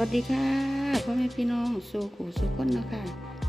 วัสดีค่ะพ่อแม่พี่น้องสู่ขู่สู่คนนะคะ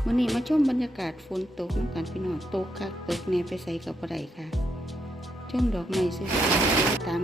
วันนี้มาชมบรรยากาศฝนตกน้ำกันพี่น้องตกคักตกแนไปใส่กับอะไรค่ะชมดอกไม้สวยๆตาม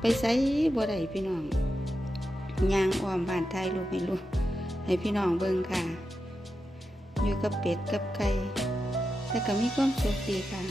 ไปใส่บ่ไดพี่น้องยางอ้อมบ้านไทยลูกให้ลูกให้พี่น้องเบิ่งค่ะ อยู่กับเป็ดกับไก่แต่ก็มีความสุขดีค่ะ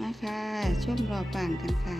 มาค่ะชมรอบบ้านกันค่ะ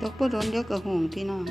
ตกบ่โดนเดี๋ยวก็หงพี่น้อง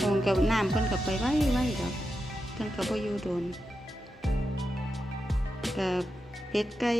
หงกับน้ำเพิ่นกับไปไว้ไว้ดอกเพิ่นกับบ่อยู่โดนกับเป็ดไก่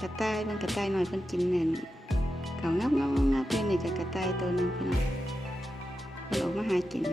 กระต่ายมันกระต่ายหน่อยเพิ่นกินแน่นเขางับงับงับงับเป็นนี่กับกระต่ายตัวหนึงพี่น้องเพิ่นออกมาหากิน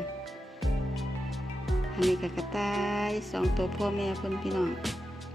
อันนี้กับกระต่ายสองตัวพ่อแม่เพิ่นพี่น้อง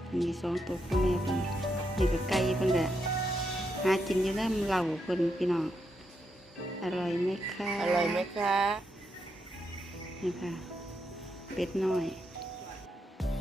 อันนี้สองตัวพ่อแม่เพิ่นนี่กับไก่เพิ่นก็หากินอยู่น้ำเหล่าเพิ่นพี่น้อง อร่อยไหมคะอร่อยไหมคะ นี่ค่ะ เป็ดน้อย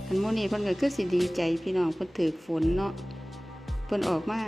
อันโมนี่เพิ่นก็คือสิดีใจพี่น้องเพิ่นถือฝนเนาะเพิ่นออกมา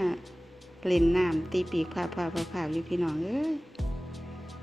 เล่นน้ำตีปีกพาพาพาพาอยู่พี่น้องเอ้ย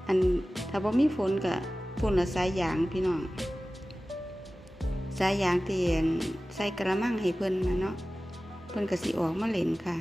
อันถ้าบ่มีฝนก็พุ่นละสายยางพี่น้องสายยางที่อั่นใส่กระมังให้เพิ่นนะเนาะเพิ่นก็สิออกมาเล่นค่ะ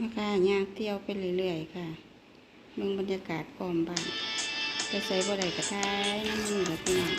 นะคะย่างเที่ยวไปเรื่อยๆค่ะเมืองบรรยากาศพร้อมบ้านไปใส่บ่ได้กระทายน้ำมันกับพี่น้อง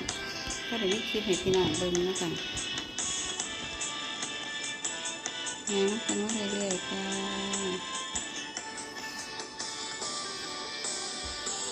ก็เดี๋ยวนี้คลิปให้พี่น้องเบิ่งนะคะย่างกันมาเรื่อยๆค่ะ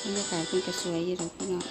บรรยากาศเป็นกระสวยอยู่ดอกพี่น้อง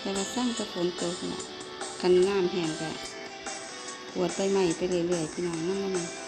แต่ว่าสร้างกระฝนตกน่ะกันน้ำแห้งแกะปวดไปใหม่ไปเรื่อยๆพี่น้องนั่นนั่น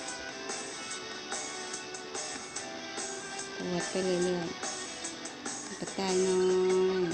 วดไปเรื่อยๆกระต่ายน้อย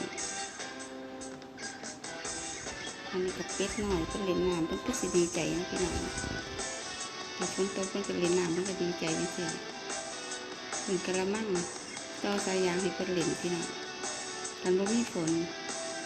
อันนี้กับเป็ดหน้อยเป็นเล่นน้ำเป็นก็สิดีใจนะพี่น้องแต่ฝนตกเป็นก็เล่นน้ำเป็นก็ดีใจนี่สิเป็นกระมังต่อสายยางให้เป็นเล่นพี่น้องตอนบ่มีฝน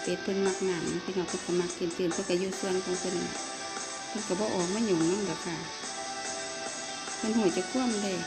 เป็ดเพิ่นมักหน้ำพี่น้องเพิ่นก็มักกินตื่นเพิ่นก็อยู่ส่วนของเพิ่นเพิ่นก็บ่ออกมาหยุ่งน้ำดอกค่ะเพิ่นหัวจะคว่ำเลย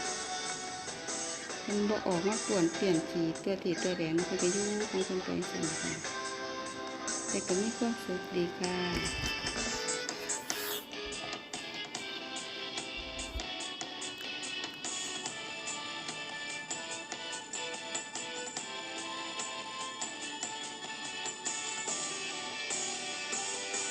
มันบ่ออกมาป่วนเปลี่ยนสีตัวถีตัวแดงมันก็จะอยู่ของคนไปสั่นค่ะแต่ก็มีความสุขดีค่ะ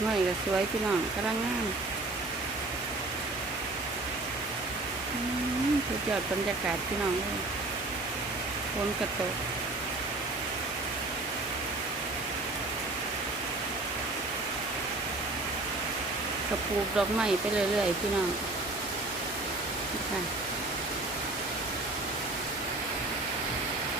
ดอกไม้ก็สวยพี่น้องกำลังงามอืมพี่ดยอดบรรยากาศพี่น้องเลยฝนกระตกกระปูกดอกไม้ไปเรื่อยๆพี่น้องนี่ค่ะ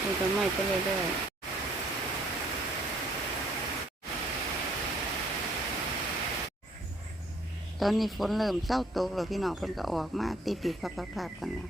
ปลูกดอกไม้ไปเรื่อยๆ ตอนนี้ฝนเริ่มเศร้าตกแล้วพี่น้องเพิ่นก็ออกมาตีปีกพับพับๆกันแล้ว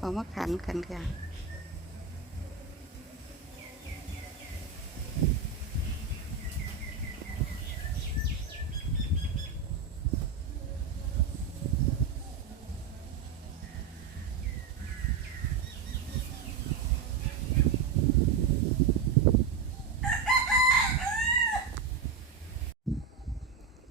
ออกมาขันกันค่ะ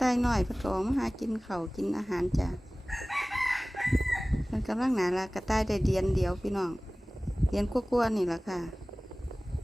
ต่ายน้อยพิ่นก็ออกมาหากินเขากินอาหารจ้ะเพิ่นกำลังหนาละกระต่ายได้เดียนเดียวพี่น้องเดียนกลัวๆนี่แหละค่ะ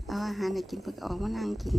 เอาอาหารให้กินเพิ่นก็ออกมานั่งกิน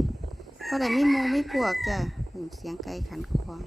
เพราะได้มีหมูมีพวกจ้ะอืมเสียงไก่ขันคอง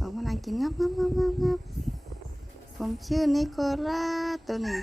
ออกมานั่งกินงับงับงับงับงับผมชื่อนิโคล่าตัวนี้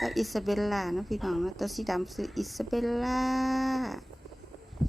กับอิซาเบลล่านะพี่น้องนะตัวสีดำชื่ออิซาเบลล่า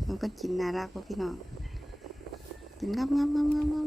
มันก็กินน่ารักกว่าพี่น้อง กินงับงับงับงับงับ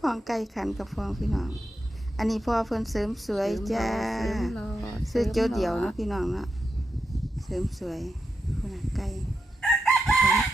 ฟองไก่ขันกับฟองพี่น้อง อันนี้พ่อเพิ่นเสริมสวยจ้าซื้อโจเดียวนะพี่น้องเนาะเสริมสวยคนไก่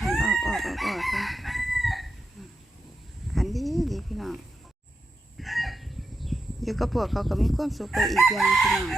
ขันออกออกออกออกขันดีดีพี่น้องอยู่กับพวกเขาก็มีความสุขไปอีกอย่างพี่น้อง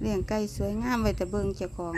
เลี้ยงไก่สวยงามไว้แต่เบิ่งเจ้าของ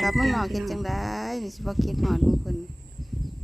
กลับเมือนอกกินจังได้นี่สิบ่กินหอนพวกคุณ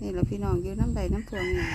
นี่แหละพี่น้องอยู่น้ำใดน้ำพวงนี่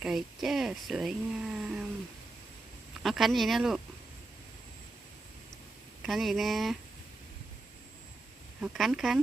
ไก่แจ้สวยงาม เอาคันอีกนะลูก คันอีกแน่เอาคันคัน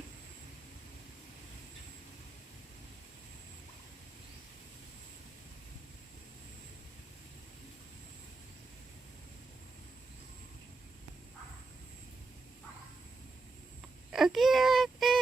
เอ็กเอ็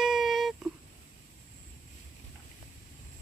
ก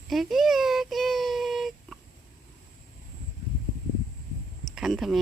เอ็กเอ็กเอ็กเอกขันทำไม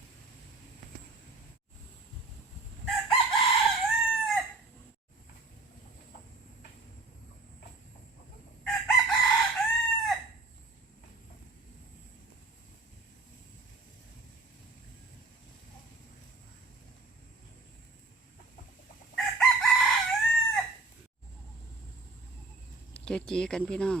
จูจีกันพี่น้อง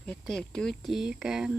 ไปเตกจูจีกัน